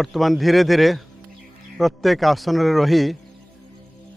बर्तमान धीरे धीरे प्रत्येक आसन रही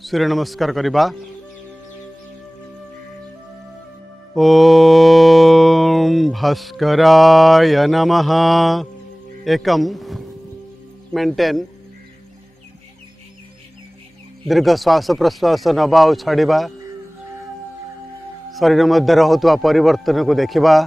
सूर्य नमस्कार करवा ओ भास्कराय नम एकम मेंटेन दीर्घ श्वास प्रश्वास नवा छाड़ शरीर मध्य होता परन को देखा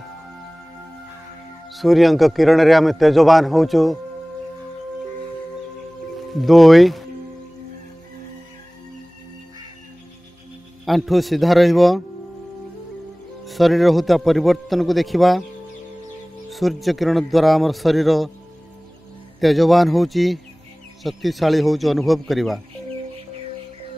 सूर्य किरण में आम तेजवान होचू दई आंठू सीधा ररीर होता पर देखा सूर्यकिरण द्वारा आम शरीर तेजवान हो शक्तिशा होभव करवा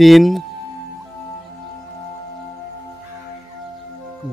तीन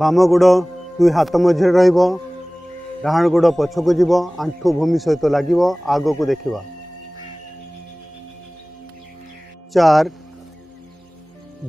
बाम गोड़ दुई हाथ मझे रहा ଡାହାଣ ଗୋଡ଼ ପଛକୁ ଯିବ ଆଣ୍ଠୁ ଭୂମି ସହିତ ଲାଗିବ ଆଗକୁ ଦେଖିବା ଚାର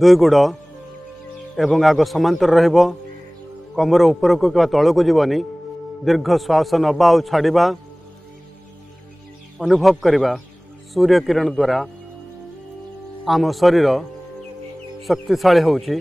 ଦୁଇ ଗୋଡ଼ ଏବଂ ଆଗ ସମାନ୍ତର ରହିବ କମର ଉପରକୁ କିମ୍ବା ତଳକୁ ଯିବନି ଦୀର୍ଘ ଶ୍ୱାସ ନେବା ଆଉ ଛାଡ଼ିବା ଅନୁଭବ କରିବା ସୂର୍ଯ୍ୟ କିରଣ ଦ୍ୱାରା ଆମ ଶରୀର ଶକ୍ତିଶାଳୀ ହେଉଛି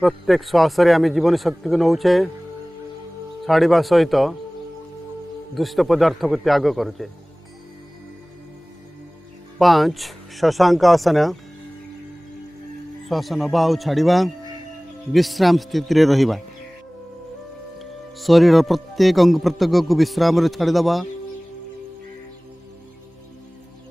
ପ୍ରତ୍ୟେକ ଶ୍ୱାସରେ ଆମେ ଜୀବନୀ ଶକ୍ତିକୁ ନେଉଛେ ଛାଡ଼ିବା ସହିତ ଦୂଷିତ ପଦାର୍ଥକୁ ତ୍ୟାଗ କରୁଛେ ପାଞ୍ଚ ଶଶାଙ୍କାସନ ଶ୍ୱାସ ନେବା ଆଉ ଛାଡ଼ିବା ବିଶ୍ରାମ ସ୍ଥିତିରେ ରହିବା ଶରୀର ପ୍ରତ୍ୟେକ ଅଙ୍ଗ ପ୍ରତ୍ୟେକକୁ ବିଶ୍ରାମରେ ଛାଡ଼ିଦେବା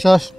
ଷଷ୍ଠ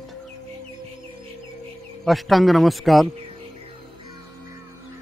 अष्टांग नमस्कार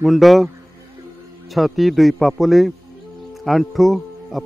मुंड छाती दुई पापोले ଆଣ୍ଠୁ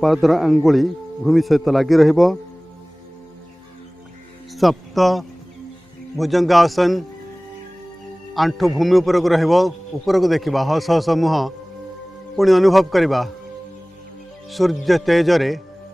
ପାଦର ଆଙ୍ଗୁଳି ଭୂମି ସହିତ ଲାଗି ରହିବ ସପ୍ତ ଭୁଜଙ୍ଗାସନ ଆଣ୍ଠୁ ଭୂମି ଉପରକୁ ରହିବ ଉପରକୁ ଦେଖିବା ହସ ହସ ମୁହଁ ପୁଣି ଅନୁଭବ କରିବା ସୂର୍ଯ୍ୟ ତେଜରେ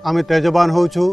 ଆମେ ତେଜବାନ ହେଉଛୁ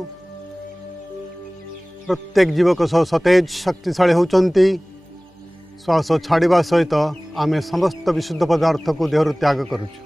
ପ୍ରତ୍ୟେକ ଜୀବକ ସହ ସତେଜ ଶକ୍ତିଶାଳୀ ହେଉଛନ୍ତି ଶ୍ୱାସ ଛାଡ଼ିବା ସହିତ ଆମେ ସମସ୍ତ ବିଶୁଦ୍ଧ ପଦାର୍ଥକୁ ଦେହରୁ ତ୍ୟାଗ କରୁଛୁ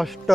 अष्ट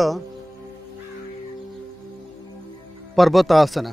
पर्वतासन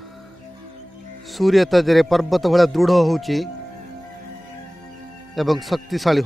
सूर्य तेजरे पर्वत भाया दृढ़ हो एवं शक्तिशाली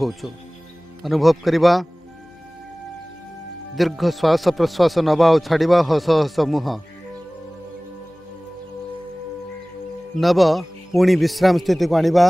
करवा दीर्घ श्वास प्रश्वास नवा और छाड़ा हस हस मुह नव पुणी विश्राम स्थित को आणवा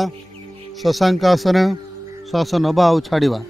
शशांकासन श्वास नवा और छाड़ा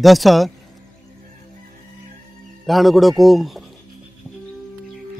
दश डाण गुड़ को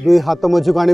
दुई हाथ मजुक आने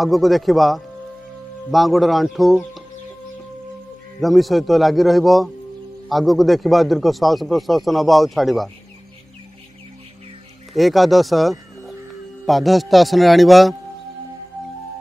आग को देखा बाँ गोड़ आंठू जमी सहित तो लग रग को देखा दीर्घ श्वास प्रश्वास नवा छाड़ एकादश आने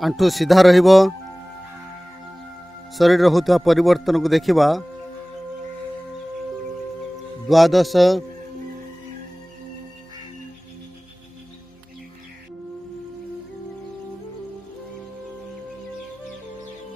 आंठू सीधा रर होता को देखा द्वादश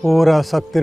पूरा शक्ति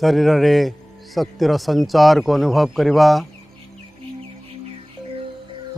शरीर में शक्तिर संचार को अनुभव करवा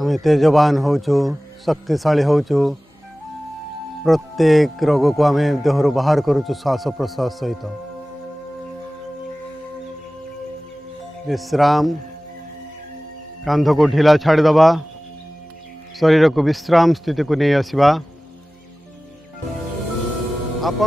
आम तेजवान होक्तिशी हो प्रत्येक रोग को आम देह बाहर करुचु श्वास प्रश्वास सहित विश्राम कांध को ढिला छाड़ दबा, शरीर को विश्राम स्थित को नहीं आसवा आप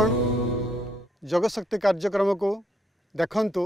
जगशक्ति कार्यक्रम को देखु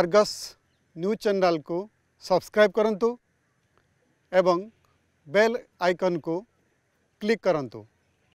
आर्गस न्यूज चैनल को सब्सक्राइब करूँ एवं बेल आइकन को क्लिक करूँ